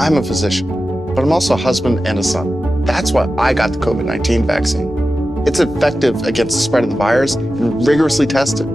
I'm a physician, but I'm also a husband and a son. That's why I got the COVID 19 vaccine. It's effective against the spread of the virus and rigorously tested.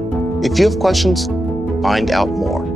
If you have questions, find out more.